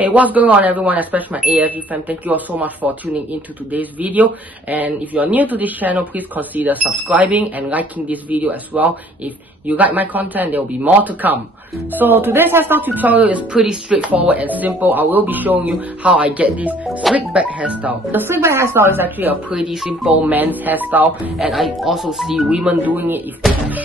Hey, what's going on everyone, especially my ASG fam. Thank you all so much for tuning into today's video. And if you're new to this channel, please consider subscribing and liking this video as well. If you like my content, there will be more to come. So today's hairstyle tutorial is pretty straightforward and simple. I will be showing you how I get this slick back hairstyle. The slick back hairstyle is actually a pretty simple men's hairstyle and I also see women doing it if they have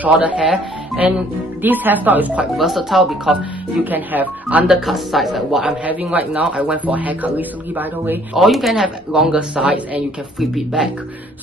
shorter hair. And this hairstyle is quite versatile because you can have undercut sides like what I'm having right now. I went for a haircut recently by the way. Or you can have longer sides and you can flip it back.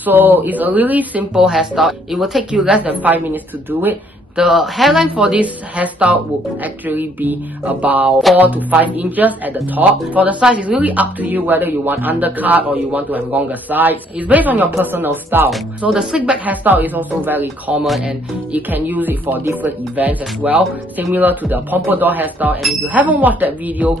So it's a really simple hairstyle. It will take you less than 5 minutes to do it the hairline for this hairstyle would actually be about 4 to 5 inches at the top. For the size, it's really up to you whether you want undercut or you want to have longer sides. It's based on your personal style. So the slick back hairstyle is also very common and you can use it for different events as well. Similar to the pompadour hairstyle and if you haven't watched that video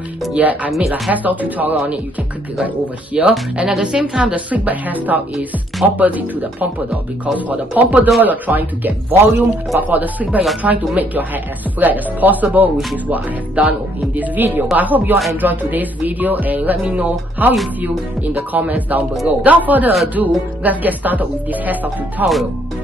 yet, I made a hairstyle tutorial on it. You can click it right over here. And at the same time, the slick back hairstyle is opposite to the pompadour because for the pompadour, you're trying to get volume but for the slick back, you're trying to make your hair as flat as possible, which is what I have done in this video. So I hope you all enjoyed today's video and let me know how you feel in the comments down below. Without further ado, let's get started with this hairstyle tutorial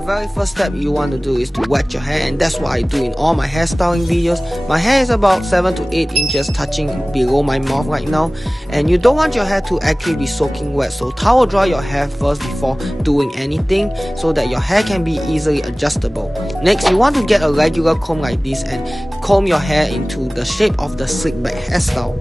the very first step you want to do is to wet your hair and that's what I do in all my hairstyling videos. My hair is about 7 to 8 inches touching below my mouth right now and you don't want your hair to actually be soaking wet so towel dry your hair first before doing anything so that your hair can be easily adjustable. Next you want to get a regular comb like this and comb your hair into the shape of the slick back hairstyle.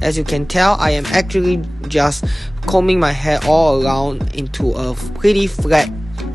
As you can tell I am actually just combing my hair all around into a pretty flat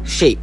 shape.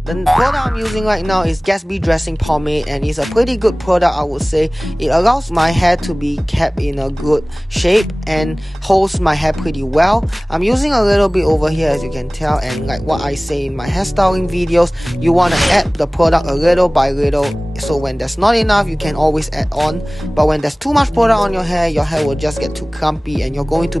The product I'm using right now is Gatsby Dressing Pomade and it's a pretty good product I would say. It allows my hair to be kept in a good shape and holds my hair pretty well. I'm using a little bit over here as you can tell and like what I say in my hairstyling videos, you want to add the product a little by little so when there's not enough you can always add on but when there's too much product on your hair your hair will just get too clumpy and you're going to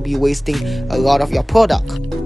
be wasting a lot of your product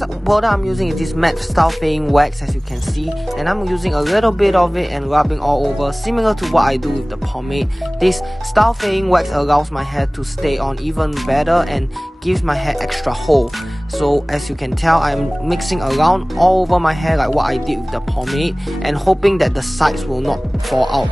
next product I'm using is this matte style fading wax as you can see and I'm using a little bit of it and rubbing all over similar to what I do with the pomade. This style fading wax allows my hair to stay on even better and gives my hair extra hold. So as you can tell I'm mixing around all over my hair like what I did with the pomade and hoping that the sides will not fall out.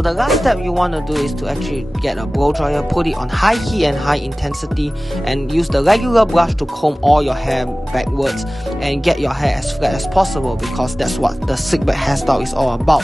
So the last step you want to do is to actually get a blow dryer, put it on high heat and high intensity and use the regular brush to comb all your hair backwards and get your hair as flat as possible because that's what the slick back hairstyle is all about.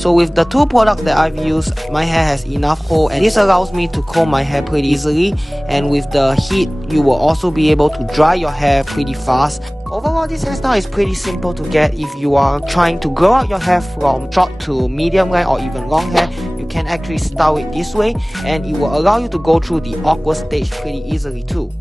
So with the two products that I've used, my hair has enough hold and this allows me to comb my hair pretty easily and with the heat you will also be able to dry your hair pretty fast Overall, this hairstyle is pretty simple to get if you are trying to grow out your hair from short to medium length or even long hair. You can actually style it this way and it will allow you to go through the awkward stage pretty easily too.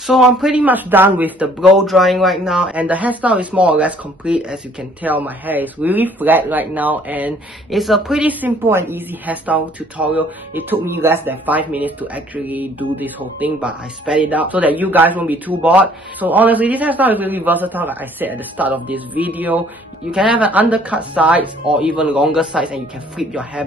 So I'm pretty much done with the blow drying right now and the hairstyle is more or less complete as you can tell my hair is really flat right now and it's a pretty simple and easy hairstyle tutorial. It took me less than 5 minutes to actually do this whole thing but I sped it up so that you guys won't be too bored. So honestly this hairstyle is really versatile like I said at the start of this video. You can have an undercut sides or even longer sides and you can flip your hair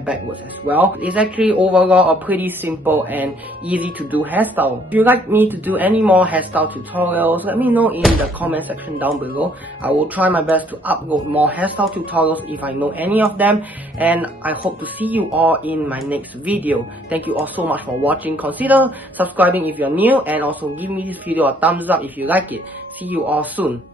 backwards as well. It's actually overall a pretty simple and easy to do hairstyle. If you'd like me to do any more hairstyle tutorials, let me know in the comment section down below. I will try my best to upload more hairstyle tutorials if I know any of them. And I hope to see you all in my next video. Thank you all so much for watching. Consider subscribing if you're new and also give me this video a thumbs up if you like it. See you all soon.